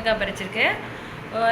முருங்கைக்காய் பறிச்சிருக்கு.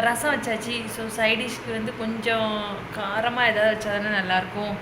ரசம் வச்சாச்சு. ஸோ சைடிஷ்க்கு வந்து கொஞ்சம் காரமாக எதாவது வச்சா தானே நல்லாயிருக்கும்.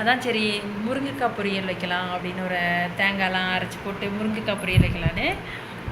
அதான் சரி முருங்கைக்காய் பொரியல் வைக்கலாம் அப்படின்னு ஒரு தேங்காய்லாம் அரைச்சி போட்டு முருங்கைக்காய் பொரியல் வைக்கலான்னு.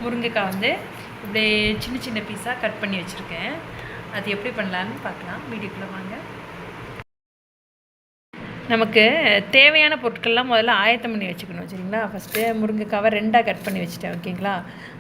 முருங்கைக்காய் வந்து இப்படி சின்ன சின்ன பீஸாக கட் பண்ணி வச்சுருக்கேன். அது எப்படி பண்ணலான்னு பார்க்கலாம். வீடியோக்குள்ளே வாங்க. நமக்கு தேவையான பொருட்கள்லாம் முதல்ல ஆயத்தம் பண்ணி வச்சுக்கணும் சரிங்களா? ஃபஸ்ட்டு முருங்கைக்காவை ரெண்டாக கட் பண்ணி வச்சுட்டேன் ஓகேங்களா?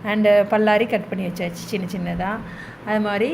அண்டு பல்லாரி கட் பண்ணி வச்சாச்சு சின்ன சின்னதாக அது மாதிரி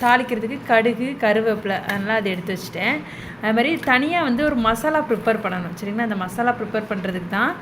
தாளிக்கிறதுக்கு கடுகு கருவேப்பிலை அதெல்லாம் அதை எடுத்து வச்சுட்டேன். அது மாதிரி தனியாக வந்து ஒரு மசாலா ப்ரிப்பேர் பண்ணணும் சரிங்களா? அந்த மசாலா ப்ரிப்பேர் பண்ணுறதுக்கு தான்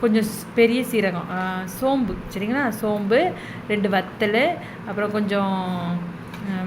கொஞ்சம் ஸ்- பெரிய சீரகம் சோம்பு சரிங்களா? சோம்பு ரெண்டு வத்தல் அப்புறம் கொஞ்சம்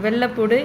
வெள்ளைப்பூடு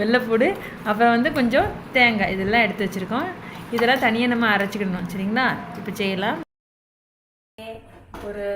வெள்ளைப்பூடு அப்புறம் வந்து கொஞ்சம் தேங்காய் இதெல்லாம் எடுத்து வச்சுருக்கோம். இதெல்லாம் தனியாக நம்ம அரைச்சிக்கிடணும் சரிங்களா? இப்போ செய்யலாம். ஒரு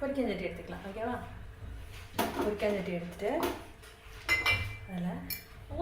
பொரிக்கஞ்சட்டி எடுத்துக்கலாம் ஓகேவா? பொரிக்கஞ்சட்டி எடுத்துட்டு அதில்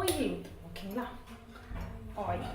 ஓயில் ஓகேங்களா? ஆயில்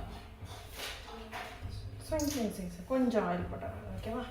சரிங்க சரிங்க சரிங்க கொஞ்சம் ஆயில் போட்டோம் ஓகேவா?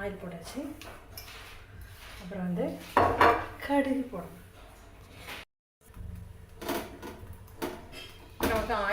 ஆயில் போட்டாச்சு. அப்புறம் வந்து கடுகு போடணும்.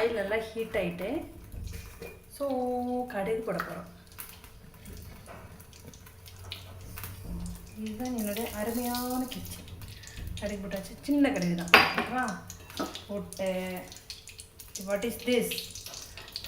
ஆயில் நல்லா ஹீட் ஆகிட்டு ஸோ கடுகு போட போகிறோம் இதுதான் என்னுடைய அருமையான கிச்சன் கடுகு போட்டாச்சு. சின்ன கடுகு தான். ஓகேவா போட்டு வாட் இஸ் திஸ்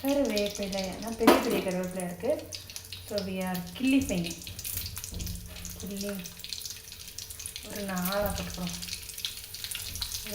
கருவேப்பிலை. நான் பெரிய பெரிய கருவேப்பிலை இருக்குது ஸோ வி ஆர் கிள்ளி பையன் கிள்ளி ஒரு நாளாக போட்டுக்கிறோம்.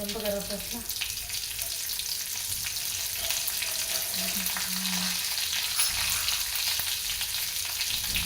ரொம்ப கருவேப்பிலை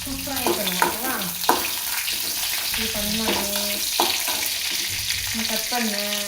சூப்பராக பண்ணுவோம் ஓகேவா இது நான் கட் பண்ணேன்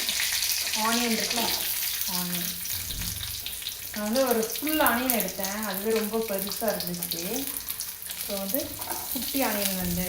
ஆனியன் இருக்குல்ல? ஆனியன். நான் வந்து ஒரு ஃபுல் ஆனியன் எடுத்தேன். அதுவே ரொம்ப பெருசாக இருந்துச்சு. ஸோ வந்து குட்டி ஆனியன் வந்து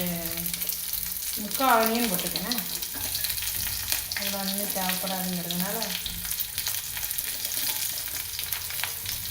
முக்கால் ஆனியன் போட்டுக்கேன். அது வந்து தேவைப்படாதுங்கிறதுனால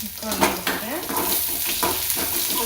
முக்கால் ஆனியன் போட்டுக்கேன். ஸோ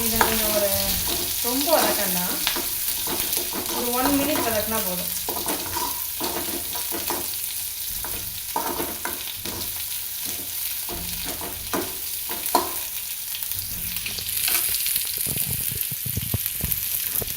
இதை நீங்கள் ஒரு ரொம்ப வதக்கண்டா ஒரு ஒன் மினிட் வதக்கினா போதும்.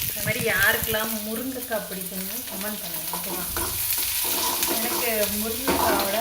இந்த மாதிரி யாருக்கெல்லாம் முருங்கைக்காய் பிடிக்கும்னு கமெண்ட் பண்ணுங்க ஓகேவா எனக்கு முருங்கைக்காவோட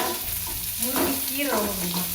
முருங்கைக்கீரை ரொம்ப பிடிக்கும்.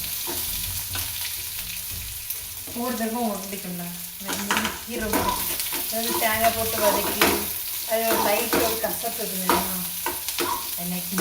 ஒரு தடவை உங்களுக்கு கீரை வந்து அதாவது தேங்காய் போட்டு வதக்கி அது ஒரு லைட்டு ஒரு கசப்பு இருக்குதுன்னா எனக்கு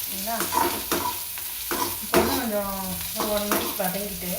சரிங்களா இப்போ வந்து கொஞ்சம் ஒரு ஒன் மினிட் வதங்கிட்டு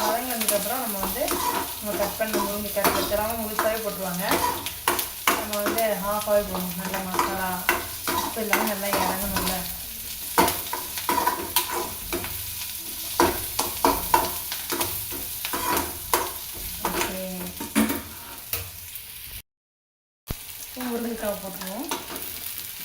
வதங்கினதுக்கப்புறம் நம்ம வந்து நம்ம கட் பண்ண முருங்கைக்காய் வச்சிடாமல் முழுசாகவே போட்டுருவாங்க. நம்ம வந்து ஹாஃபாகவே போடணும். நல்லா மசாலா உப்பு இல்லாமல் நல்லா இறங்கணும்ல ஓகே இப்போ முருங்கைக்காய் போட்டுருவோம்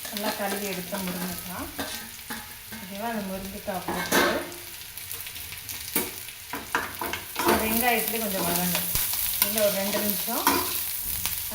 நல்லா கழுவி எடுத்த முருங்கைக்காய் ஓகேவா அந்த முருங்கைக்காய் போட்டு வெங்காயத்துலேயே கொஞ்சம் வதங்கும் இல்லை ஒரு ரெண்டு நிமிஷம்.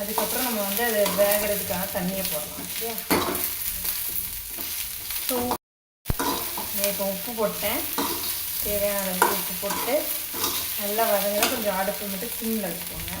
அதுக்கப்புறம் நம்ம வந்து அதை வேகிறதுக்காக தண்ணியை போடலாம் ஓகே ஸோ இப்போ உப்பு போட்டேன். தேவையான அளவுக்கு உப்பு போட்டு நல்லா வதங்கினா கொஞ்சம் அடுப்பு மட்டும் சிம்மில் வச்சுக்கோங்க.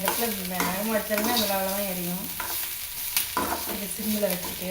இடத்துல வேகமாக வச்சாலுமே அந்த தான் எரியும். இது சிம்மில் வச்சுட்டு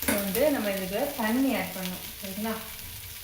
இப்போ வந்து நம்ம இதுக்கு தண்ணி ஆட் பண்ணணும். சரிங்களா?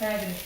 வேகுது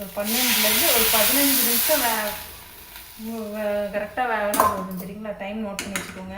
ஒரு பன்னெண்டுலேருந்து ஒரு பதினஞ்சு நிமிஷம் வே கரெக்டாக வேலை போதும். சரிங்களா? டைம் நோட் பண்ணி வச்சுக்கோங்க.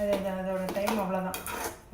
அது அது அதோட டைம் அவ்வளோதான்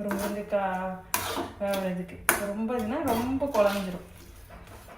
ஒரு முருங்கைக்காய் இதுக்கு. ரொம்ப இதுனா ரொம்ப குழஞ்சிரும்.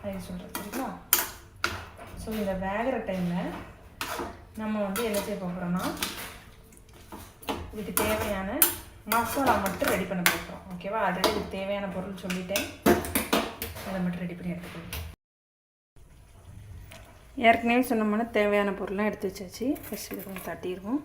அது சொல்கிறேன் சரிங்களா ஸோ இந்த வேகிற டைமில் நம்ம வந்து என்ன செய்ய போகிறோம்னா இதுக்கு தேவையான மசாலா மட்டும் ரெடி பண்ண போகிறோம் ஓகேவா ஆல்ரெடி இதுக்கு தேவையான பொருள் சொல்லிட்டேன். அதை மட்டும் ரெடி பண்ணி எடுத்துக்கணும் ஏற்கனவே சொன்னோம்னா தேவையான பொருள்லாம் எடுத்து வச்சாச்சு. ஃபஸ்ட் இது கொஞ்சம் தட்டிடுவோம்.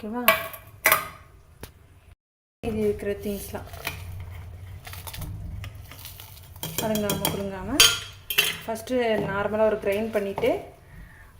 ஓகேவா? இது இருக்கிற திங்ஸ்லாம். அருங்காமல் குலுங்காமல் ஃபஸ்ட்டு நார்மலாக ஒரு கிரைண்ட் பண்ணிவிட்டு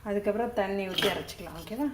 அதுக்கப்புறம் தண்ணி ஊற்றி அரைச்சிக்கலாம் ஓகேவா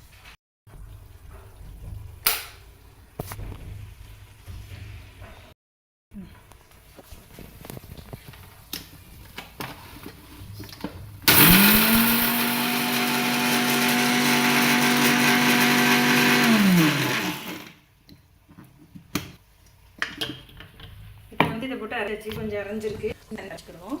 இப்போ வந்து இதை போட்டு அரைச்சி கொஞ்சம் அரைஞ்சிருக்கு. அரைச்சிக்கிடுவோம்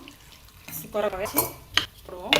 குறை வச்சு போடுவோம்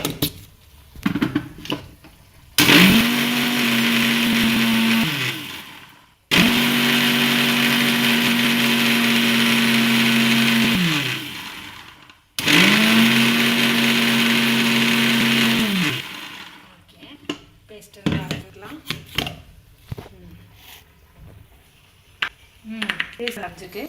ம். பேஸ்ட் அரைஞ்சிருக்கு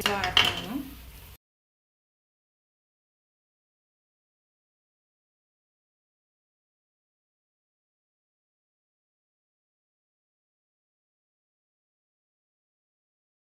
ఇలా వేస్తాను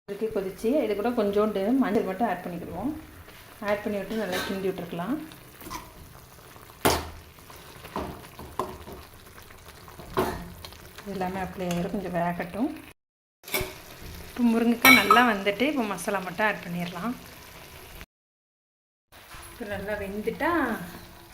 இருக்கு கொதித்து இது கூட கொஞ்சோண்டு மஞ்சள் மட்டும் ஆட் பண்ணிக்கிடுவோம். ஆட் பண்ணி விட்டு நல்லா கிண்டி விட்டுருக்கலாம். எல்லாமே அப்படியே கொஞ்சம் வேகட்டும். இப்போ முருங்கைக்காய் நல்லா வந்துட்டு இப்போ மசாலா மட்டும் ஆட் பண்ணிடலாம். இப்போ நல்லா வெந்துட்டா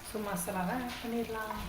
ஸோ மசாலாவை ஆட் பண்ணிடலாம்.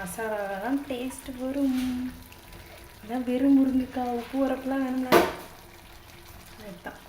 மசாலாவை தான் டேஸ்ட் வரும். அதான் வெறும் முருங்கைக்காய் உப்பு உரப்புலாம் வேணும்ல. அதுதான்.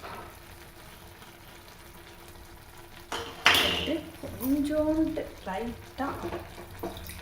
கொஞ்சோண்டு லைட்டாக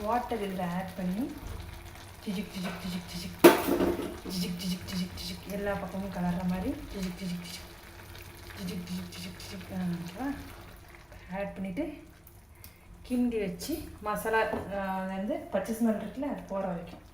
வாட்டர் இதில் ஆட் பண்ணி டிஜிக் டிஜிக் டிஜிக் டிஜிக் ஜிஜிக் ஜிஜிக் ஜிஜிக் ஜிஜிக் எல்லா பக்கமும் கலர்ற மாதிரி ஜிஜிக் ஜிஜிக் ஜிஜிக் ஜிஜிக் ஜிஜிக் ஜிஜிக் ஜிஜிக் ஓகேவா ஆட் பண்ணிவிட்டு கிண்டி வச்சு மசாலா வந்து பச்சை ஸ்மெல் இருக்குல்ல அது போகிற வரைக்கும்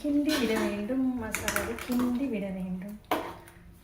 கிண்டி விட வேண்டும் மசாலாவை கிண்டி விட வேண்டும்.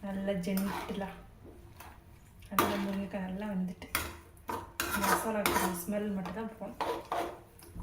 நல்ல ஜென்டிலாக நல்ல முருங்கைக்காய் நல்லா வந்துட்டு மசாலா ஸ்மெல் மட்டும்தான் போகணும்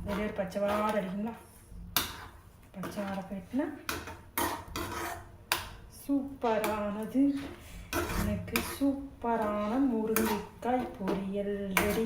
ஒரே ஒரு பச்சை வாடை அடிக்குங்களா பச்சை வாடை போயிட்டுனா சூப்பரானது. எனக்கு சூப்பரான முருங்கைக்காய் பொரியல் ready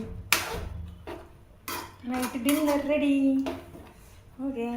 night dinner ready okay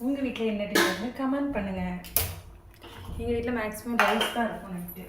உங்கள் வீட்டில் என்ன டின்னர்னு கமெண்ட் பண்ணுங்கள் எங்கள் வீட்டில் மேக்ஸிமம் ரைஸ் தான் இருக்கும் நைட்டு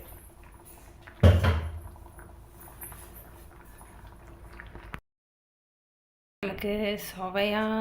நமக்கு சுவையாக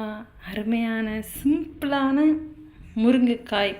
அருமையான சிம்பிளான முருங்கைக்காய்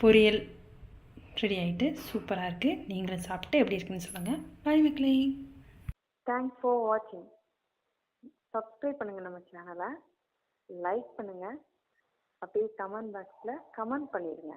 பொரியல் ரெடி ஆகிட்டு சூப்பராக இருக்குது நீங்களும் சாப்பிட்டு எப்படி இருக்குன்னு சொல்லுங்கள் பாய் மக்களே. தேங்க்ஸ் ஃபார் வாட்சிங் சப்ஸ்கிரைப் பண்ணுங்கள் நம்ம சேனலை லைக் பண்ணுங்கள் அப்படியே கமெண்ட் பாக்ஸில் கமெண்ட் பண்ணிடுங்க.